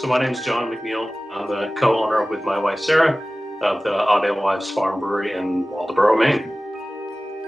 So my name is John McNeil. I'm the co-owner with my wife Sarah of the Odd Alewives Farm Brewery in Waldoboro, Maine.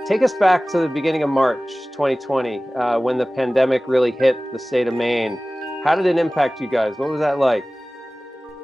Take us back to the beginning of March 2020 uh, when the pandemic really hit the state of Maine. How did it impact you guys? What was that like?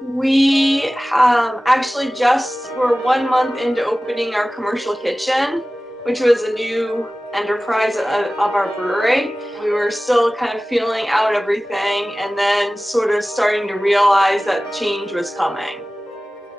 We um, actually just were one month into opening our commercial kitchen, which was a new enterprise of, of our brewery. We were still kind of feeling out everything and then sort of starting to realize that change was coming.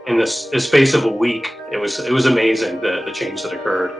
In this, the space of a week, it was it was amazing the, the change that occurred.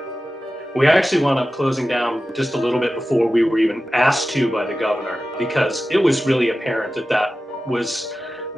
We actually wound up closing down just a little bit before we were even asked to by the governor because it was really apparent that that was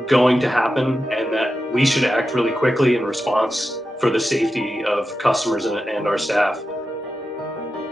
going to happen and that we should act really quickly in response for the safety of customers and, and our staff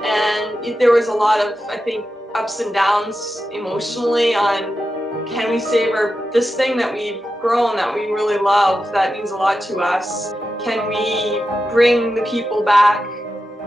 and there was a lot of i think ups and downs emotionally on can we save our this thing that we've grown that we really love that means a lot to us? Can we bring the people back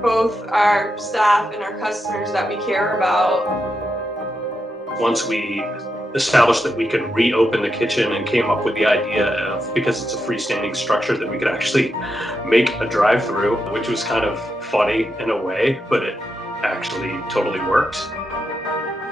both our staff and our customers that we care about? Once we established that we could reopen the kitchen and came up with the idea of because it's a freestanding structure that we could actually make a drive-through which was kind of funny in a way but it actually totally worked.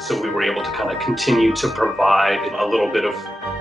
So we were able to kind of continue to provide a little bit of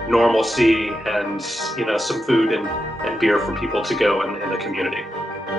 normalcy and you know some food and, and beer for people to go in, in the community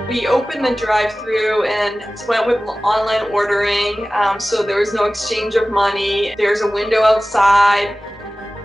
we opened the drive-through and went with online ordering, um, so there was no exchange of money. There's a window outside.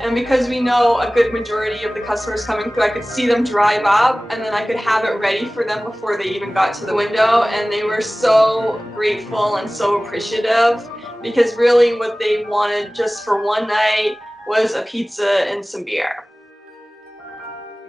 And because we know a good majority of the customers coming through, I could see them drive up and then I could have it ready for them before they even got to the window. And they were so grateful and so appreciative because really what they wanted just for one night was a pizza and some beer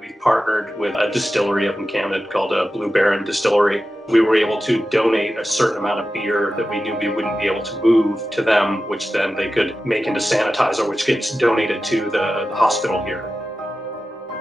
we partnered with a distillery up in Canada called a Blue Barren Distillery. We were able to donate a certain amount of beer that we knew we wouldn't be able to move to them, which then they could make into sanitizer, which gets donated to the, the hospital here.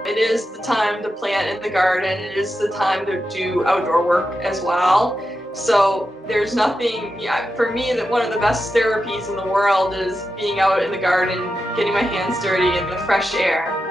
It is the time to plant in the garden. It is the time to do outdoor work as well. So there's nothing, yeah, for me, that one of the best therapies in the world is being out in the garden, getting my hands dirty in the fresh air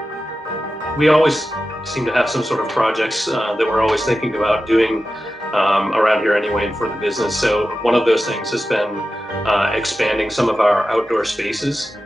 we always seem to have some sort of projects uh, that we're always thinking about doing um, around here anyway and for the business. So one of those things has been uh, expanding some of our outdoor spaces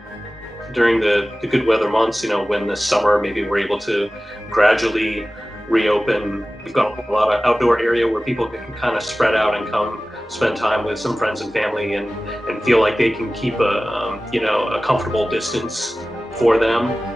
during the, the good weather months, you know, when the summer maybe we're able to gradually reopen. We've got a lot of outdoor area where people can kind of spread out and come spend time with some friends and family and, and feel like they can keep a, um, you know, a comfortable distance for them.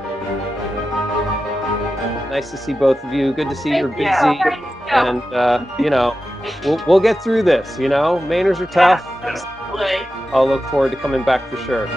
Nice to see both of you. Good to see you're busy. And, uh, you know, we'll, we'll get through this. You know, Mainers are tough. Yeah, I'll look forward to coming back for sure.